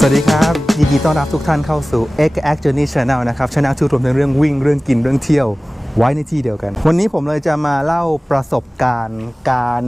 สวัสดีครับยินดีต้อนรับทุกท่านเข้าสู่ X X Journey Channel นะครับ Channel ที่รวมเรื่องวิ่งเรื่องกินเรื่องเที่ยวไว้ในที่เดียวกัน วันนี้ผมเลยจะมาเล่าประสบการณ์การ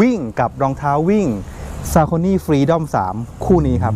วิ่งกับรองเท้าวิ่ง s a c o n y Freedom 3 คู่นี้ครับ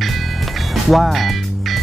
ว่า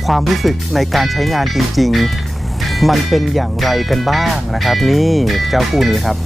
ความรู้สึกในการใช้งานจริง ๆ มันเป็นอย่างไรกันบ้างนะครับ นี่เจ้าคู่นี้ครับ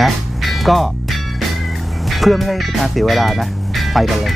นะก็เพื่อไม่ให้การเสียเวลานะ ไปกันเลย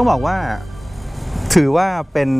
ต้องบอกว่าถือว่าเป็น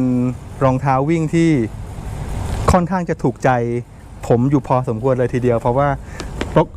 รองเท้าวิ่งที่ค่อนข้างจะถูกใจผมอยู่พอสมควรเลยทีเดียว เพราะว่า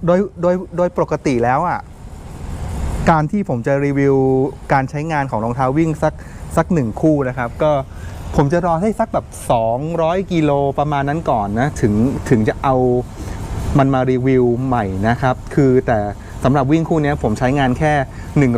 โดยโดยโดยปกติแล้วอะการที่ผมจะรีวิวการใช้งานของรองเท้าวิ่งสักสักหนึ่งคู่นะครับ ก็ผมจะรอให้สักแบบ 200 กิโลประมาณนั้นก่อนนะ ถึงถึงจะเอามันมารีวิวใหม่นะครับ คือแต่สำหรับวิ่งคู่นี้ผมใช้งานแค่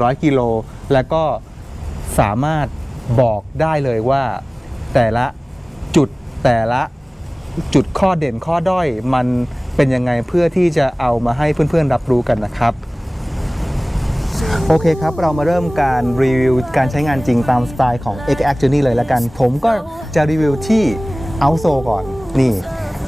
100 กิโลแล้วก็ สามารถบอกได้เลยว่าแต่ละจุดแต่ละจุดข้อเด่นข้อด้อยมันเป็นยังไงเพื่อที่จะเอามาให้เพื่อนๆรับรู้กันนะครับ โอเคครับ เรามาเริ่มการรีวิวการใช้งานจริงตามสไตล์ของ X Act Journey เลยละกัน ผมก็จะรีวิวที่ o u t s o ก่อนนี่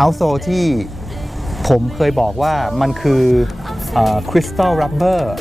o u t s o ที่ผมเคยบอกว่ามันคือคริสตัลรับเบอร์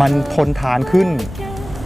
มันทนทานขึ้น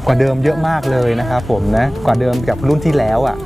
กว่าเดิมเยอะมากเลยนะครับผมนะกว่าเดิมกับรุ่นที่แล้วอะ่ะ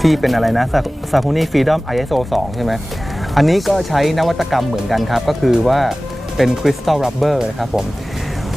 ที่เป็นอะไรนะ s a p o n y Freedom ISO 2 ใช่ไหมอันนี้ก็ใช้นวัตกรรมเหมือนกันครับ ก็คือว่าเป็นคริสตัลรับเบอร์นะครับผม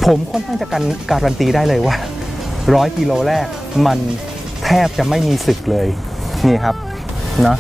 ผมค่อนข้างจะการการันตีได้เลยว่า 100 กิโลแรกมันแทบจะไม่มีสึกเลย นี่ครับนะ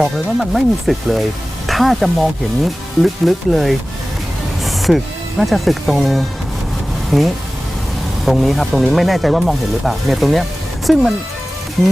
บอกเลยว่ามันไม่มีสึกเลย ถ้าจะมองเห็นลึกๆเลย สึกน่าจะสึกตรงนี้ ตรงนี้ครับตรงนี้ไม่แน่ใจว่ามองเห็นหรือเปล่าเนี่ยตรงเนี้ยซึ่งมัน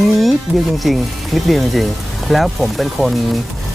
นิดเดียวจริง ๆ นิดเดียวจริงๆ แล้วผมเป็นคน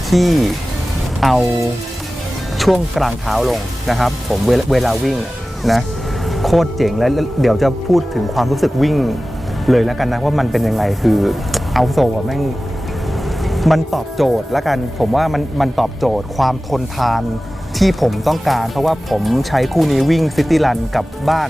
ที่เอาช่วงกลางเท้าลงนะครับ ผมเวลาวิ่งนะโคตรเจ๋งแล้วเดี๋ยวจะพูดถึงความรู้สึกวิ่งเลยแล้วกันนะว่ามันเป็นยังไงคือเอาโซอะแม่งมันตอบโจทย์แล้วกันผมว่ามันมันตอบโจทย์ความทนทานที่ผมต้องการ เพราะว่าผมใช้คู่นี้วิ่งซิตี้รันกับบ้าน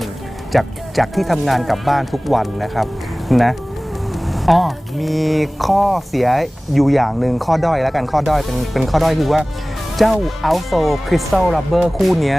จากจากที่ทำงานกลับบ้านทุกวันนะครับนะอ๋อมีข้อเสียอยู่อย่างหนึ่งข้อด้อยแล้วกันข้อด้อยเป็นเป็นข้อด้อยคือว่าเจ้า Ouso Crystal Rubber คู่เนี้ย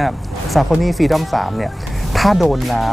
s a c o n y Freedom 3 เนี่ย ถ้าโดนน้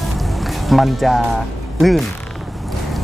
ำมันจะลื่น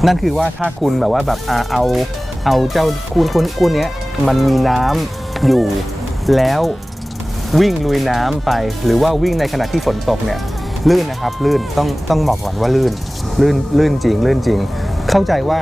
นั่นคือว่าถ้าคุณแบบว่าแบบอ่าเอาเอาเจ้าคูณคูณคูณเนี้ยมันมีน้ำอยู่แล้ววิ่งลุยน้ำไป หรือว่าวิ่งในขณะที่ฝนตกเนี่ย ลื่นนะครับลื่นต้องต้องบอกก่อนว่าลื่นลื่นลื่นจริงลื่นจริง เข้าใจว่า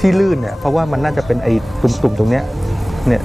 ที่ลื่นเนี่ยเพราะว่ามันน่าจะเป็นไอ้ตุ่มๆตรงเนี้ยเนี่ย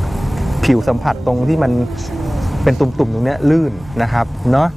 ผิวสัมผัสตรงที่มันเป็นตุ่มๆตรงเนี้ยลื่นนะครับเนาะ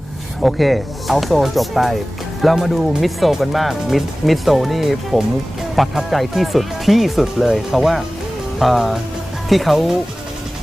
โอเคเอาโซจบไป เรามาดูมิดโซกันบ้างมิดมิดโซนี่ผมประทับใจที่สุดที่สุดเลย เพราะว่าที่เขา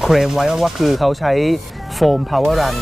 เคลมไว้ว่าคือเขาใช้โฟมพาวเวอร์รัน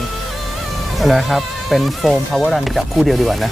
นะครับเป็นโฟมพาวเวอร์รันจับคู่เดียวดีกว่านะ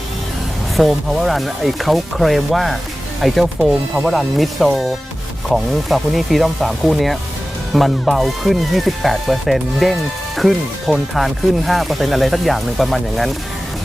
โฟมพาวเวอร์รันไอเขาเคลมว่าไอเจ้าโฟมพาวเวอร์รันมิโซของ s a คูนี่ฟรีดอม3คู่นี้มันเบาขึ้น 28%เด้งขึ้นทนทานขึ้น 5%อะไรสักอย่างหนึ่งประมาณอย่างนั้น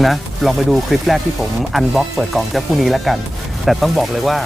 นะลองไปดูคลิปแรกที่ผมอันบ็อกเปิดกล่องเจ้าคู่นี้แล้วกัน แต่ต้องบอกเลยว่า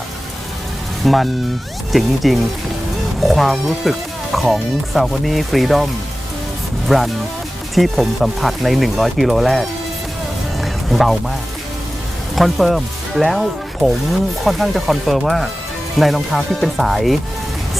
มันเจ๋งจริง ๆ ความรู้สึกของ s a l c o n y Freedom Run ที่ผมสัมผัสใน 100 กิโลแรก เบามาก คอนเฟิร์ม แล้วผมค่อนข้างจะคอนเฟิร์มว่า ในรองเท้าที่เป็นสาย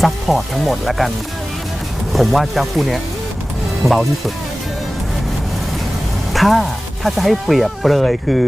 ซัพพอร์ตทั้งหมดแล้วกัน ผมว่าเจ้าคู่นี้เบาที่สุด ถ้าถ้าจะให้เปรียบเปรยคือ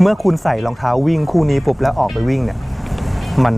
เมื่อคุณใส่รองเท้าวิ่งคู่นี้ปุ๊บแล้วออกไปวิ่งเนี่ย มัน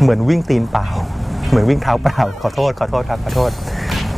เหมือนวิ่งตีนเปล่า เหมือนวิ่งเท้าเปล่า ขอโทษ ขอโทษครับ ขอโทษ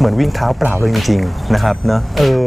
เหมือนวิ่งเท้าเปล่าเลยจริง ๆ นะครับเนอะเออ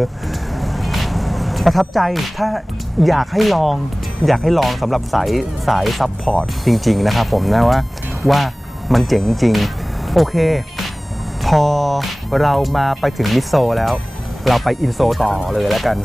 ประทับใจถ้าอยากให้ลองอยากให้ลองสำหรับสายสายซัพพอร์ตจริง ๆ นะครับผมนะว่าว่ามันเจ๋งจริง โอเค พอเรามาไปถึงมิโซแล้ว เราไปอินโซต่อเลยแล้วกัน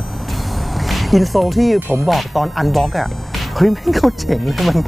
อินโซที่ผมบอกตอนอันบ็อกอะเฮ้ยแม่งเขาเจ๋งเลยมัน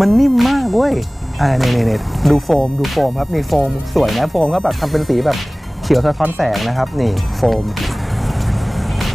มันนิ่มมากเว้ยอ่าเนี่ยเนี่ยดูโฟมดูโฟมครับนี่โฟมสวยนะโฟมก็แบบทำเป็นสีแบบ เขียวสะท้อนแสงนะครับ นี่โฟม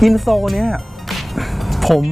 อินโซเนี่ย ผม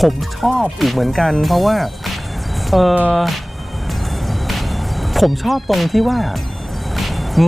ผมชอบอีกเหมือนกัน เพราะว่าเออผมชอบตรงที่ว่า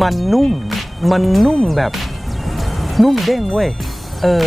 มันนุ่มมันนุ่มแบบนุ่มเด้งเว้ยเออ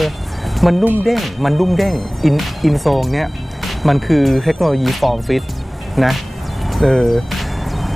มันนุ่มเด้ง มันนุ่มเด้งอินอินโซงเนี่ยมันคือเทคโนโลยีฟอร์มฟิตนะเออ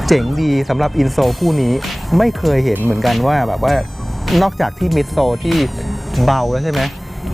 เจ๋งดีสำหรับอินโซคู่นี้ไม่เคยเห็นเหมือนกันว่าแบบว่านอกจากที่มิดโซที่เบาแล้วใช่ไหม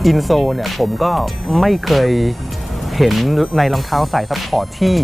อินโซเนี่ยผมก็ไม่เคยเห็นในรองเท้าสายซัพพอร์ตที่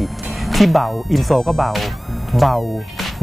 ที่เบาอินโซก็เบา เบา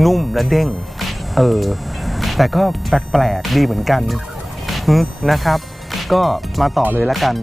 นุ่มและเด้ง เออ แต่ก็แปลกๆดีเหมือนกันนะครับ ก็มาต่อเลยแล้วกัน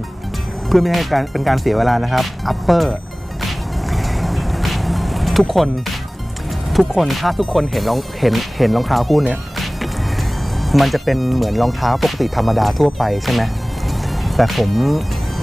เพื่อไม่ให้การเป็นการเสียเวลานะครับ upper ทุกคน ทุกคนถ้าทุกคนเห็นรองเห็นเห็นรองเท้าคู่เนี้ยมันจะเป็นเหมือนรองเท้าปกติธรรมดาทั่วไปใช่ไหมแต่ผม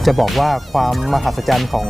จะบอกว่าความมหัศจรรย์ของ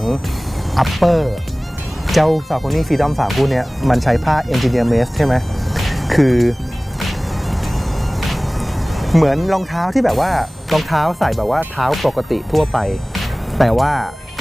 upper เจ้า s a โ o n y Freedom 3คู่เนี้ยมันใช้ผ้า Engineer Mesh ใช่ไหมคือ เหมือนรองเท้าที่แบบว่ารองเท้าใส่แบบว่าเท้าปกติทั่วไป แต่ว่า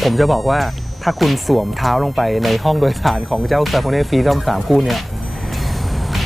ผมจะบอกว่า ถ้าคุณสวมเท้าลงไปในห้องโดยสารของเจ้า s a โ o n y Freedom 3คู่เนี่ย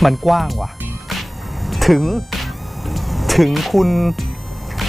มันกว้างว่ะ ถึงถึงคุณ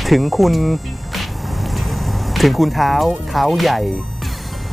ถึงคุณ ถึงคุณเท้าเท้าใหญ่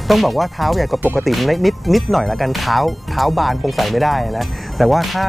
ต้องบอกว่าเท้าใหญ่กว่าปกตินิดนิดหน่อยละกันเท้าเท้าบานคงใส่ไม่ได้นะแต่ว่าถ้า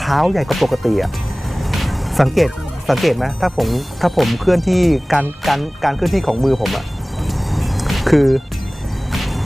เท้าใหญ่กว่าปกติอะสังเกตสังเกตไหมถ้าผมถ้าผมเคลื่อนที่การการการเคลื่อนที่ของมือผมอะคือ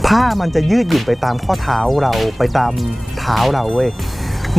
ผ้ามันจะยืดหยุ่นไปตามข้อเท้าเราไปตามเท้าเราเว้ย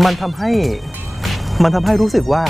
มันทำให้มันทำให้รู้สึกว่า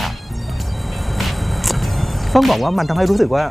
ต้องบอกว่ามันทำให้รู้สึกว่า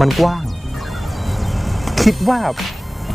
มันกว้าง คิดว่า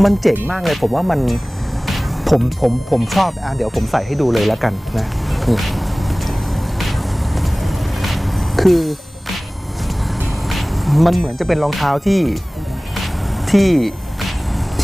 มันเจ๋งมากเลย ผมว่ามันผมผมผมชอบอะเดี๋ยวผมใส่ให้ดูเลยแล้วกันนะนี่คือ มันเหมือนจะเป็นรองเท้าที่ที่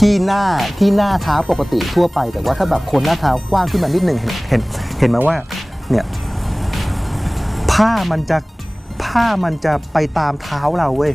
ที่หน้าที่หน้าเท้าปกติทั่วไป แต่ว่าถ้าแบบคนหน้าเท้ากว้างขึ้นมานิดหนึ่งเห็นเห็นเห็นไหมว่าเนี่ยผ้ามันจะผ้ามันจะไปตามเท้าเราเว้ย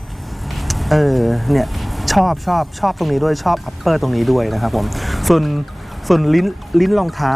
เออเนี่ยชอบชอบชอบตรงนี้ด้วยชอบอัปเปอร์ตรงนี้ด้วยนะครับผมส่วนส่วนลิ้นลิ้นรองเท้า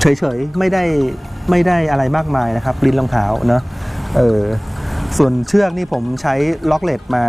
เฉยๆไม่ได้ไม่ได้อะไรมากมายนะครับ ลิ้นรองเท้าเนอะเออส่วนเชือกนี่ผมใช้ล็อกเลตมา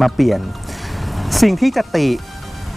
มาเปลี่ยน สิ่งที่จะติ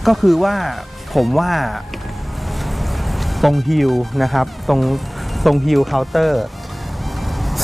ก็คือว่าผมว่าตรงฮิลนะครับตรงตรงฮิลเคาน์เตอร์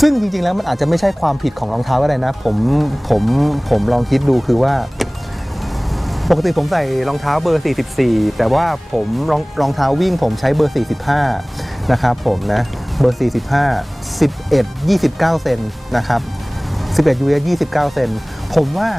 ซึ่งจริงๆแล้วมันอาจจะไม่ใช่ความผิดของรองเท้าก็ได้นะ ผมผมผมลองคิดดูคือว่า ปกติผมใส่รองเท้าเบอร์ 44 แต่ว่าผมรองรองเท้าวิ่งผมใช้เบอร์ 45 นะครับผมนะเบอร์ 45 11 29 เซนนะครับ 11 US 29 เซนผมว่า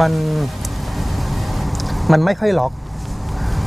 มัน มันไม่ค่อยล็อก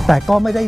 แต่ก็ไม่ได้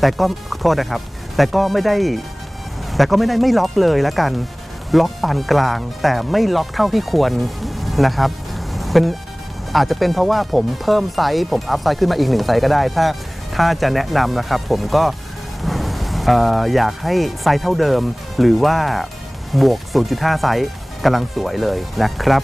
แต่ก็โทษนะครับ แต่ก็ไม่ได้ แต่ก็ไม่ได้ไม่ล็อกเลยล้วกันล็อกปานกลาง แต่ไม่ล็อกเท่าที่ควรนะครับ เป็นอาจจะเป็นเพราะว่าผมเพิ่มไซส์ผมอัพไซส์ขึ้นมาอีกหนึ่งไซส์ก็ได้ ถ้าถ้าจะแนะนำนะครับ ผมก็เอ่ออยากให้ไซส์เท่าเดิม หรือว่าบวก 0.5 ไซส์กำลังสวยเลยนะครับ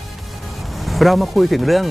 เรามาคุยถึงเรื่อง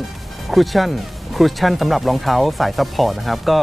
คุชชั่นคุชชั่นสำหรับรองเท้าสายซัพพอร์ตนะครับ ก็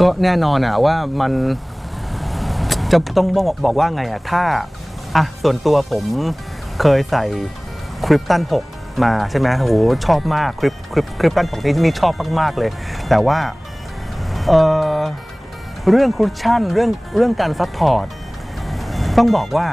ก็แน่นอนอะว่ามันจะต้องบอกบอกว่าไงอะถ้าอะส่วนตัวผมเคยใส่คริปตัน6มาใช่ไหมโหชอบมากคริปคริปคริปตัน6นี่นี่ชอบมากๆเลย แต่ว่าเออเรื่องคุชชั่นเรื่องเรื่องการซัพพอร์ตต้องบอกว่า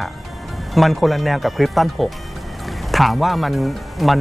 มันคนละแนวกับคริปตัน6ถามว่ามันมัน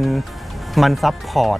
มันซัพพอร์ต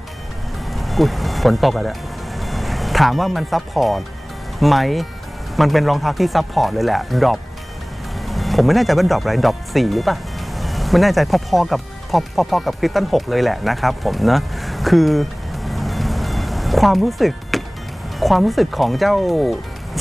อุ้ยฝนตกอะเนี่ยถามว่ามันซัพพอร์ตไหมมันเป็นรองเท้าที่ซัพพอร์ตเลยแหละดรอปผมไม่แน่ใจว่าดรอปอะไรดรอปสี่หรือเปล่าไม่แน่ใจพอๆกับพอพอๆกับคริสตันหกเลยแหละนะครับ ผมนะคือความรู้สึกความรู้สึกของเจ้า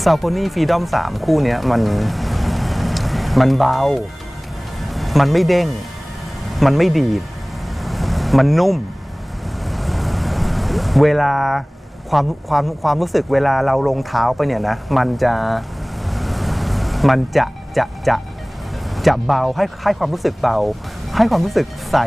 ซาโ o นี่ฟ e ดอม3คู่เนี้ยมันมันเบา มันไม่เด้ง มันไม่ดีด มันนุ่ม เวลาความความความรู้สึกเวลาเราลงเท้าไปเนี่ยนะมันจะมันจะจะจะจะเบาให้ให้ความรู้สึกเบา ให้ความรู้สึกใส่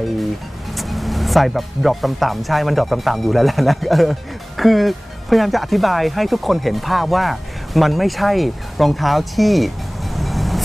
ใส่แบบดรอปต่ำๆใช่มันดรอปต่ำๆอยู่แล้วแหละนะเออคือพยายามจะอธิบายให้ทุกคนเห็นภาพว่ามันไม่ใช่รองเท้าที่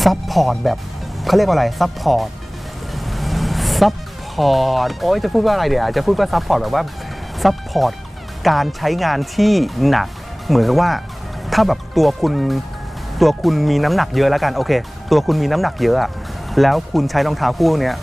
ซับพอร์ตแบบเขาเรียกว่าอะไรซับพอร์ตซับพอร์ตโอ้ยจะพูดว่าอะไรเดี๋ยวจะพูดว่าซับพอร์ตแบบว่าซับพอร์ต การใช้งานที่หนัก เหมือนกับว่าถ้าแบบตัวคุณตัวคุณมีน้ำหนักเยอะแล้วกันโอเค ตัวคุณมีน้ำหนักเยอะอะแล้วคุณใช้รองเท้าคู่เนี้ย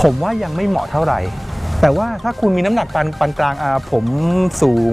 ผมว่ายังไม่เหมาะเท่าไหร่ แต่ว่าถ้าคุณมีน้ำหนักปานปานกลางอ่าผมสูง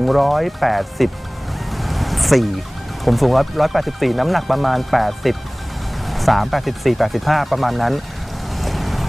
184 ผมสูง 184 น้ำหนักประมาณ 83 84 85 ประมาณนั้น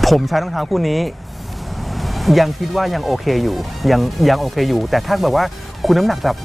ผมใช้รองเท้าคู่นี้ ยังคิดว่ายังโอเคอยู่ยังยังโอเคอยู่ แต่ถ้าแบบว่าคุณน้ำหนักแบบ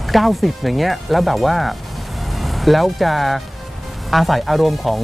90 อย่างเงี้ยแล้วแบบว่าแล้วจะอาศัยอารมณ์ของ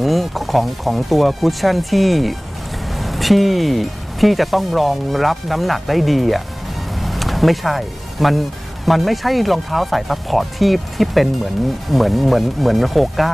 ของของตัวคุชชั่นที่ที่ที่จะต้องรองรับน้ำหนักได้ดีอะไม่ใช่ มันมันไม่ใช่รองเท้าสายซัพพอร์ตที่ที่เป็นเหมือนเหมือนเหมือนเหมือนโฮก้า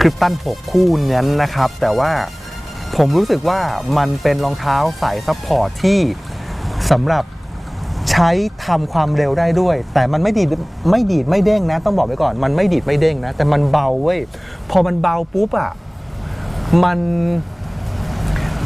คริปตัน6คู่นั้นนะครับ แต่ว่า ผมรู้สึกว่ามันเป็นรองเท้าสายซัพพอร์ตที่สำหรับใช้ทำความเร็วได้ด้วย แต่มันไม่ดีดไม่ดีดไม่เด้งนะ ต้องบอกไว้ก่อน มันไม่ดีดไม่เด้งนะ แต่มันเบาเว้ยพอมันเบาปุ๊บอะมัน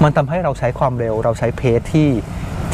มันทำให้เราใช้ความเร็ว เราใช้เพสที่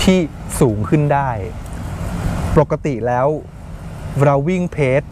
ที่สูงขึ้นได้ ปกติแล้วเราวิ่งเพส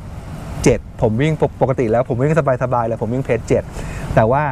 7ผมวิ่งปกปกติแล้วผมวิ่งสบายๆเลยผมวิ่งเพส7แต่ว่า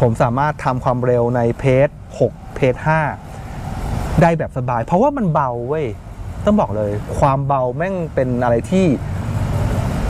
ผมสามารถทำความเร็วในเพส6เพส5ได้แบบสบาย เพราะว่ามันเบาเว้ย ต้องบอกเลย ความเบาแม่งเป็นอะไรที่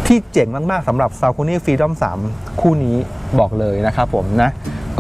ที่เจ๋งมาก ๆสำหรับ s a l c o n y Freedom 3 คู่นี้บอกเลยนะครับผมนะ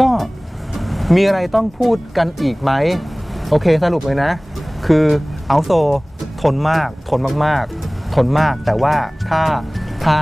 ก็มีอะไรต้องพูดกันอีกไหม โอเคสรุปเลยนะ คือเอาโซทนมาก ทนมากๆ ทนมาก แต่ว่าถ้าถ้า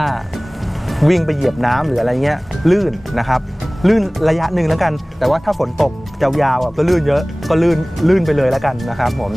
วิ่งไปเหยียบน้ำหรืออะไรเงี้ย ลื่นนะครับ ลื่นระยะหนึ่งแล้วกัน แต่ว่าถ้าฝนตกยาวๆก็ลื่นเยอะก็ลื่นลื่นไปเลยแล้วกันนะครับผม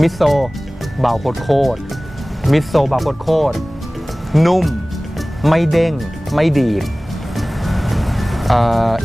มิโซเบาโคตรโคตรมิโซเบาโคตรโคตรนุ่ม ไม่เด้ง ไม่ดีด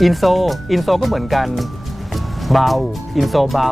อินโซอินโซก็เหมือนกันเบา อินโซเบา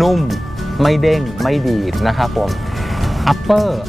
นุ่ม ไม่เด้ง ไม่ดีดนะครับผมอัปเปอร์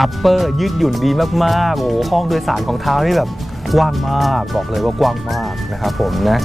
อัปเปอร์ยืดหยุ่นดีมากๆ โอ้หห้องโดยสารของเท้านี่แบบ กว้างมากบอกเลยว่ากว้างมากนะครับผมนะ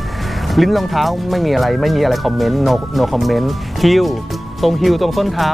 ลิ้นรองเท้าไม่มีอะไรไม่มีอะไรคอมเมนต์ no no คอมเมนต์ฮิลตรงฮิลตรงส้นเท้า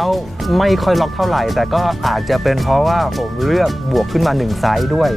ไม่ค่อยล็อกเท่าไหร่ แต่ก็อาจจะเป็นเพราะว่าผมเลือกบวกขึ้นมาหนึ่งไซส์ด้วย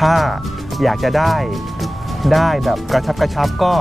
ถ้าอยากจะได้ได้แบบกระชับกระชับก็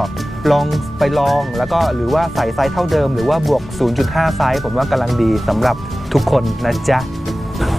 ลองไปลองแล้วก็หรือว่าใส่ไซส์เท่าเดิม หรือว่าบวก 0.5 ไซส์ผมว่ากำลังดีสำหรับทุกคนนะจ๊ะ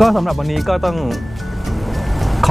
ก็สำหรับวันนี้ก็ต้อง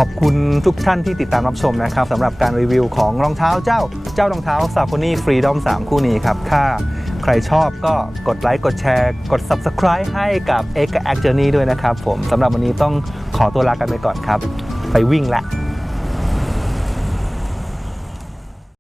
ขอบคุณทุกท่านที่ติดตามรับชมนะครับสำหรับการรีวิวของรองเท้าเจ้าเจ้ารองเท้าซาโคนี่ฟรีดอม3 คู่นี้ครับถ้าใครชอบก็กดไลค์กดแชร์ กด Subscribe ให้กับ X กับ Act Journey ด้วยนะครับผมสำหรับวันนี้ต้องขอตัวลากันไปก่อนครับ ไปวิ่งละ